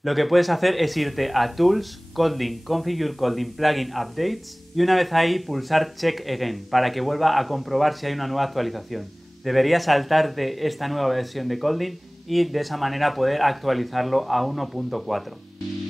Lo que puedes hacer es irte a Tools, Kotlin, Configure Kotlin Plugin Updates y una vez ahí pulsar Check Again para que vuelva a comprobar si hay una nueva actualización. Deberías saltar de esta nueva versión de Kotlin y de esa manera poder actualizarlo a 1.4.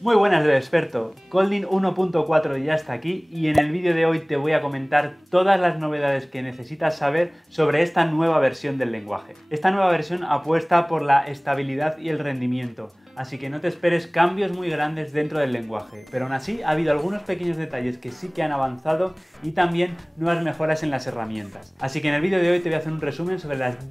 Muy buenas de experto, Kotlin 1.4 ya está aquí y en el vídeo de hoy te voy a comentar todas las novedades que necesitas saber sobre esta nueva versión del lenguaje. Esta nueva versión apuesta por la estabilidad y el rendimiento, así que no te esperes cambios muy grandes dentro del lenguaje, pero aún así ha habido algunos pequeños detalles que sí que han avanzado y también nuevas mejoras en las herramientas. Así que en el vídeo de hoy te voy a hacer un resumen sobre las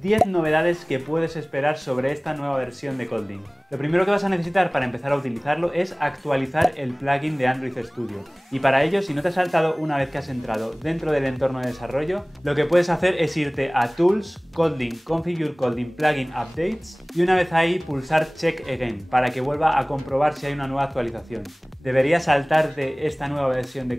10 novedades que puedes esperar sobre esta nueva versión de Kotlin. Lo primero que vas a necesitar para empezar a utilizarlo es actualizar el plugin de Android Studio. Y para ello, si no te has saltado una vez que has entrado dentro del entorno de desarrollo, lo que puedes hacer es irte a Tools, Kotlin, Configure Kotlin Plugin Updates y una vez ahí pulsar Check Again para que vuelva a comprobar si hay una nueva actualización. Deberías saltar de esta nueva versión de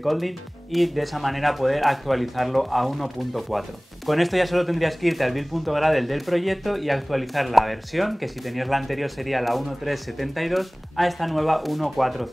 Kotlin y de esa manera poder actualizarlo a 1.4. Con esto ya solo tendrías que irte al build.gradle del proyecto y actualizar la versión, que si tenías la anterior sería la 1.3.72, a esta nueva 1.4.0.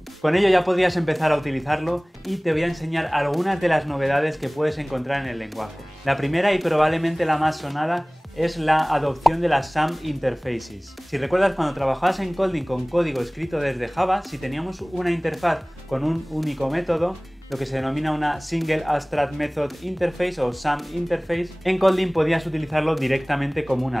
Con ello ya podrías empezar a utilizarlo y te voy a enseñar algunas de las novedades que puedes encontrar en el lenguaje. La primera y probablemente la más sonada es la adopción de las SAM interfaces. Si recuerdas cuando trabajabas en Kotlin con código escrito desde Java, si teníamos una interfaz con un único método, lo que se denomina una Single Abstract Method Interface o SAM Interface, en Kotlin podías utilizarlo directamente como una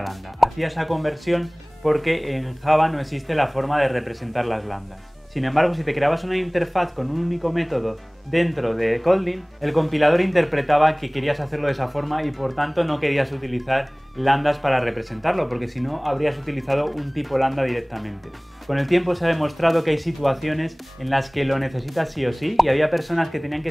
lambda. Hacías esa conversión porque en Java no existe la forma de representar las lambdas. Sin embargo, si te creabas una interfaz con un único método dentro de Kotlin, el compilador interpretaba que querías hacerlo de esa forma y por tanto no querías utilizar lambdas para representarlo, porque si no habrías utilizado un tipo lambda directamente. Con el tiempo se ha demostrado que hay situaciones en las que lo necesitas sí o sí y había personas que tenían que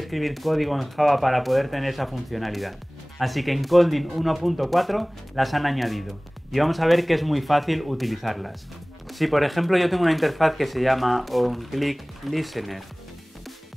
escribir código en Java para poder tener esa funcionalidad. Así que en Kotlin 1.4 las han añadido y vamos a ver que es muy fácil utilizarlas. Si por ejemplo yo tengo una interfaz que se llama onClickListener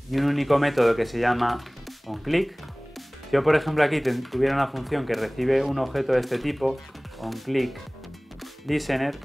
y un único método que se llama onClick, si yo por ejemplo aquí tuviera una función que recibe un objeto de este tipo, onClickListener,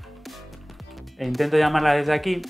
e intento llamarla desde aquí,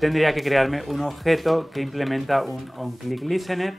tendría que crearme un objeto que implementa un onClickListener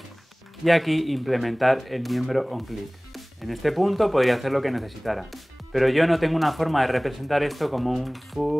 y aquí implementar el miembro onClick. En este punto podría hacer lo que necesitara. Pero yo no tengo una forma de representar esto como un foo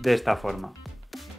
de esta forma.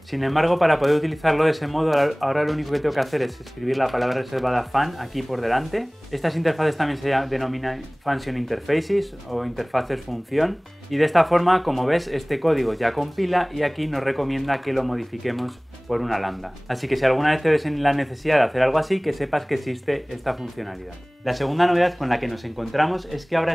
Sin embargo, para poder utilizarlo de ese modo, ahora lo único que tengo que hacer es escribir la palabra reservada fan aquí por delante. Estas interfaces también se denominan function interfaces o interfaces función. Y de esta forma, como ves, este código ya compila y aquí nos recomienda que lo modifiquemos por una lambda. Así que si alguna vez te ves en la necesidad de hacer algo así, que sepas que existe esta funcionalidad. La segunda novedad con la que nos encontramos es que ahora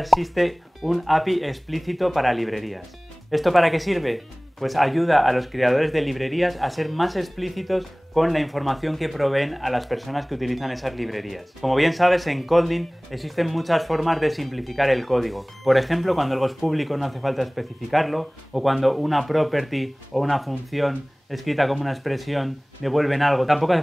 existe un API explícito para librerías. ¿Esto para qué sirve? Pues ayuda a los creadores de librerías a ser más explícitos con la información que proveen a las personas que utilizan esas librerías. Como bien sabes, en Kotlin existen muchas formas de simplificar el código. Por ejemplo, cuando algo es público no hace falta especificarlo, o cuando una property o una función escrita como una expresión devuelven algo. Tampoco hace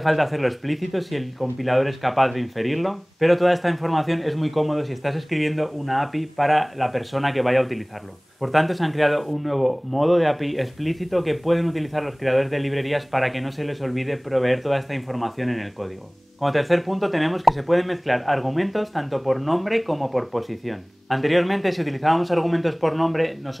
falta hacerlo explícito si el compilador es capaz de inferirlo, pero toda esta información es muy cómodo si estás escribiendo una API para la persona que vaya a utilizarlo. Por tanto, se han creado un nuevo modo de API explícito que pueden utilizar los creadores de librerías para que no se les olvide proveer toda esta información en el código. Como tercer punto tenemos que se pueden mezclar argumentos tanto por nombre como por posición. Anteriormente si utilizábamos argumentos por nombre nos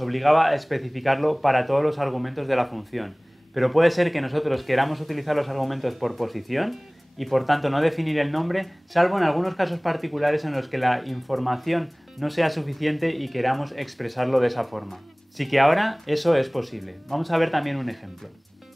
obligaba a especificarlo para todos los argumentos de la función pero puede ser que nosotros queramos utilizar los argumentos por posición y por tanto no definir el nombre, salvo en algunos casos particulares en los que la información no sea suficiente y queramos expresarlo de esa forma. Sí que ahora eso es posible. Vamos a ver también un ejemplo.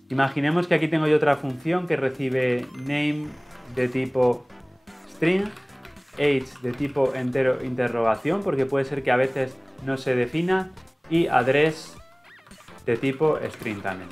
Imaginemos que aquí tengo yo otra función que recibe name de tipo string, age de tipo entero interrogación, porque puede ser que a veces no se defina, y address de tipo string también.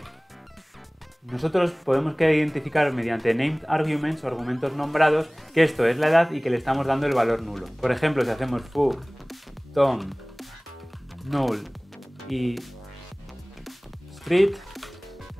Nosotros podemos identificar mediante named arguments o argumentos nombrados que esto es la edad y que le estamos dando el valor nulo. Por ejemplo, si hacemos foo, tom, null y street,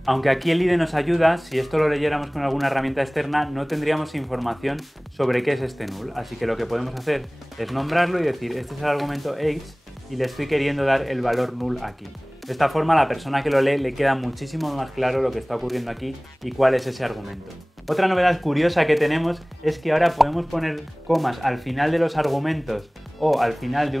Aunque aquí el IDE nos ayuda, si esto lo leyéramos con alguna herramienta externa no tendríamos información sobre qué es este null, así que lo que podemos hacer es nombrarlo y decir este es el argumento age y le estoy queriendo dar el valor null aquí. De esta forma a la persona que lo lee le queda muchísimo más claro lo que está ocurriendo aquí y cuál es ese argumento. Otra novedad curiosa que tenemos es que ahora podemos poner comas al final de los argumentos o al final de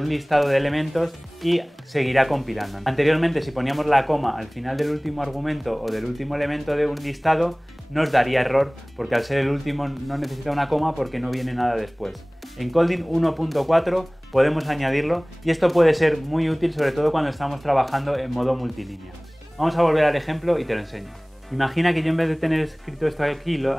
un listado de elementos y seguirá compilando. Anteriormente si poníamos la coma al final del último argumento o del último elemento de un listado nos daría error porque al ser el último no necesita una coma porque no viene nada después. En Colding 1.4 podemos añadirlo y esto puede ser muy útil sobre todo cuando estamos trabajando en modo multilínea. Vamos a volver al ejemplo y te lo enseño. Imagina que yo en vez de tener escrito esto aquí lo,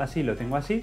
así, lo tengo así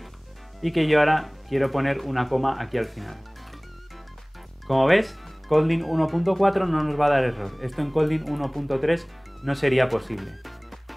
y que yo ahora quiero poner una coma aquí al final. Como ves, Kotlin 1.4 no nos va a dar error. Esto en Kotlin 1.3 no sería posible.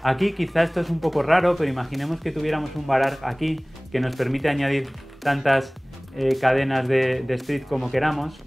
Aquí quizá esto es un poco raro, pero imaginemos que tuviéramos un var aquí que nos permite añadir tantas eh, cadenas de, de como queramos.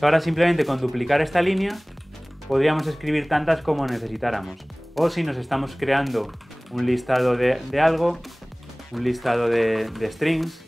Ahora simplemente con duplicar esta línea podríamos escribir tantas como necesitáramos. O si nos estamos creando un listado de, algo, un listado de strings,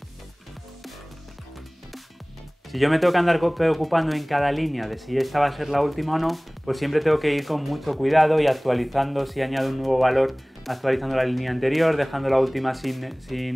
si yo me tengo que andar preocupando en cada línea de si esta va a ser la última o no, pues siempre tengo que ir con mucho cuidado y actualizando si añado un nuevo valor, actualizando la línea anterior, dejando la última sin,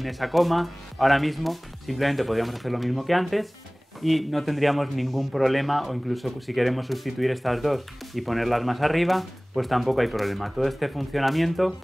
esa coma. Ahora mismo simplemente podríamos hacer lo mismo que antes y no tendríamos ningún problema o incluso si queremos sustituir estas dos y ponerlas más arriba, pues tampoco hay problema. Todo este funcionamiento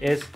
es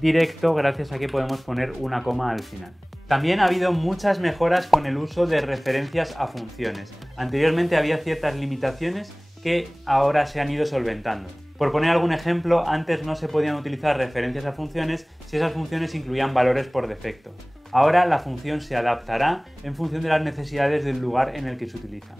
directo gracias a que podemos poner una coma al final. También ha habido muchas mejoras con el uso de referencias a funciones. Anteriormente había ciertas limitaciones que ahora se han ido solventando. Por poner algún ejemplo, antes no se podían utilizar referencias a funciones si esas funciones incluían valores por defecto. Ahora la función se adaptará en función de las necesidades del lugar en el que se utilizan.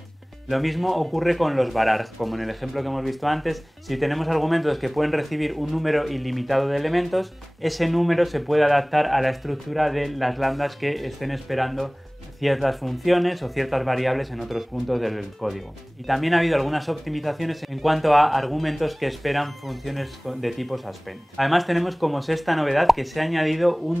Lo mismo ocurre con los varargs, como en el ejemplo que hemos visto antes, si tenemos argumentos que pueden recibir un número ilimitado de elementos, ese número se puede adaptar a la estructura de las lambdas que estén esperando ciertas funciones o ciertas variables en otros puntos del código. Y también ha habido algunas optimizaciones en cuanto a argumentos que esperan funciones de tipo suspend. Además tenemos como sexta novedad que se ha añadido un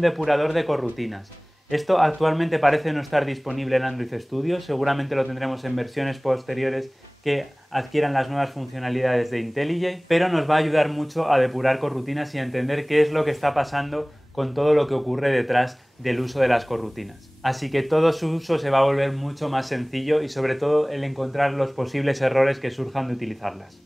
depurador de corrutinas. Esto actualmente parece no estar disponible en Android Studio, seguramente lo tendremos en versiones posteriores que adquieran las nuevas funcionalidades de IntelliJ, pero nos va a ayudar mucho a depurar corrutinas y a entender qué es lo que está pasando con todo lo que ocurre detrás del uso de las corrutinas. Así que todo su uso se va a volver mucho más sencillo y sobre todo el encontrar los posibles errores que surjan de utilizarlas.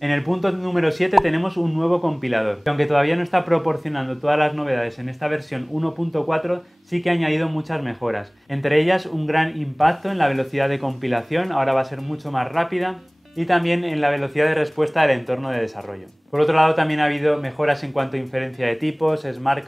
En el punto número 7 tenemos un nuevo compilador, que aunque todavía no está proporcionando todas las novedades en esta versión 1.4, sí que ha añadido muchas mejoras. Entre ellas un gran impacto en la velocidad de compilación, ahora va a ser mucho más rápida, y también en la velocidad de respuesta del entorno de desarrollo. Por otro lado, también ha habido mejoras en cuanto a inferencia de tipos, smart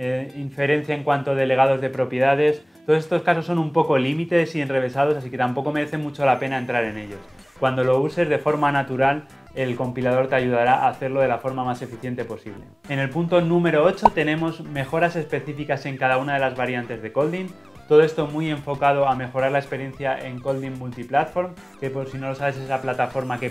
eh, inferencia en cuanto a delegados de propiedades. Todos estos casos son un poco límites y enrevesados, así que tampoco merece mucho la pena entrar en ellos. Cuando lo uses de forma natural, el compilador te ayudará a hacerlo de la forma más eficiente posible. En el punto número 8 tenemos mejoras específicas en cada una de las variantes de Colding. Todo esto muy enfocado a mejorar la experiencia en Colding Multiplatform, que por si no lo sabes es la plataforma que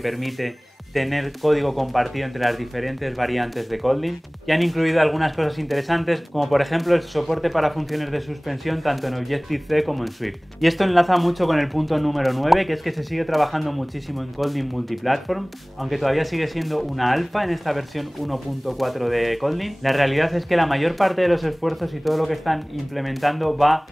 permite tener código compartido entre las diferentes variantes de Kotlin y han incluido algunas cosas interesantes como por ejemplo el soporte para funciones de suspensión tanto en Objective-C como en Swift. Y esto enlaza mucho con el punto número 9 que es que se sigue trabajando muchísimo en Kotlin Multiplatform aunque todavía sigue siendo una alfa en esta versión 1.4 de Kotlin. La realidad es que la mayor parte de los esfuerzos y todo lo que están implementando va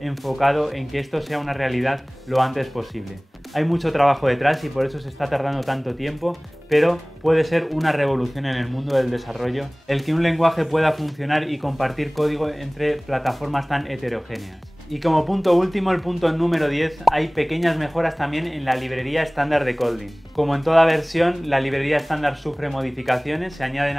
enfocado en que esto sea una realidad lo antes posible. Hay mucho trabajo detrás y por eso se está tardando tanto tiempo, pero puede ser una revolución en el mundo del desarrollo el que un lenguaje pueda funcionar y compartir código entre plataformas tan heterogéneas. Y como punto último, el punto número 10, hay pequeñas mejoras también en la librería estándar de Kotlin. Como en toda versión, la librería estándar sufre modificaciones, se añaden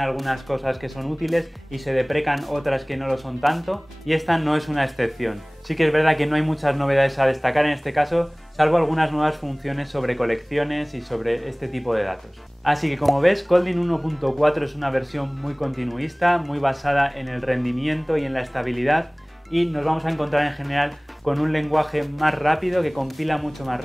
algunas cosas que son útiles y se deprecan otras que no lo son tanto, y esta no es una excepción. Sí que es verdad que no hay muchas novedades a destacar en este caso, salvo algunas nuevas funciones sobre colecciones y sobre este tipo de datos. Así que como ves, Kotlin 1.4 es una versión muy continuista, muy basada en el rendimiento y en la estabilidad, y nos vamos a encontrar en general con un lenguaje más rápido, que compila mucho más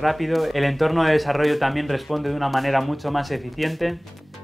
rápido. El entorno de desarrollo también responde de una manera mucho más eficiente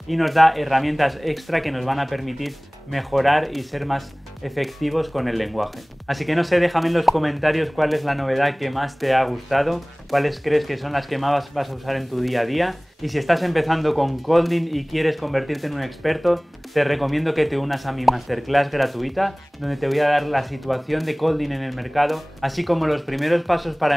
y nos da herramientas extra que nos van a permitir mejorar y ser más efectivos con el lenguaje. Así que no sé, déjame en los comentarios cuál es la novedad que más te ha gustado, cuáles crees que son las que más vas a usar en tu día a día y si estás empezando con Kotlin y quieres convertirte en un experto, te recomiendo que te unas a mi masterclass gratuita donde te voy a dar la situación de Kotlin en el mercado, así como los primeros pasos para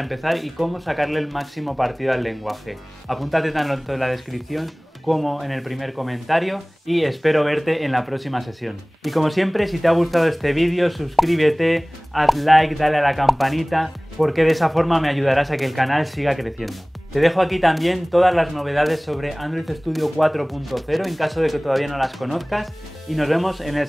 empezar y cómo sacarle el máximo partido al lenguaje. Apúntate tanto en la descripción como en el primer comentario y espero verte en la próxima sesión. Y como siempre, si te ha gustado este vídeo, suscríbete, haz like, dale a la campanita, porque de esa forma me ayudarás a que el canal siga creciendo. Te dejo aquí también todas las novedades sobre Android Studio 4.0 en caso de que todavía no las conozcas y nos vemos en el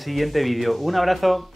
siguiente vídeo. Un abrazo.